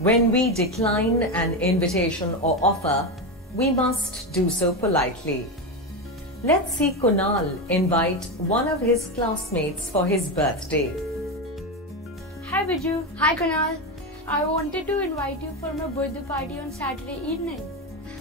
When we decline an invitation or offer, we must do so politely. Let's see Kunal invite one of his classmates for his birthday. Hi Biju, Hi Kunal. I wanted to invite you for my birthday party on Saturday evening.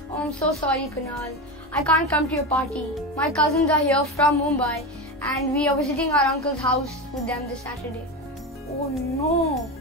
Oh, I'm so sorry Kunal. I can't come to your party. My cousins are here from Mumbai and we are visiting our uncle's house with them this Saturday. Oh no!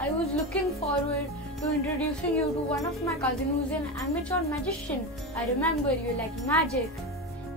I was looking forward to introducing you to one of my cousins who's an amateur magician. I remember you like magic.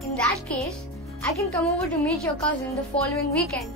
In that case, I can come over to meet your cousin the following weekend.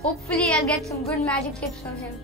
Hopefully I'll get some good magic tips from him.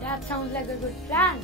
That sounds like a good plan.